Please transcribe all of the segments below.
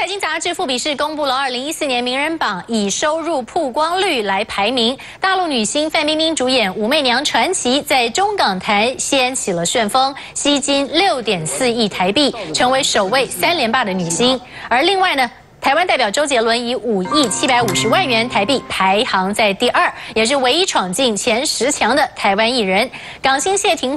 财经杂志富比士公布了二零一四年名人榜，以收入曝光率来排名。大陆女星范冰冰主演《武媚娘传奇》在中港台掀起了旋风，吸金六点四亿台币，成为首位三连霸的女星。而另外呢？台湾代表周杰伦以五亿七百五十万元台币排行在第二，也是唯一闯进前十强的台湾艺人。港星谢霆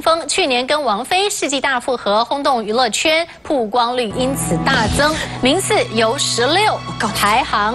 锋去年跟王菲世纪大复合，轰动娱乐圈，曝光率因此大增，名次由十六排行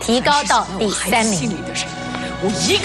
提高到第三名。我一个。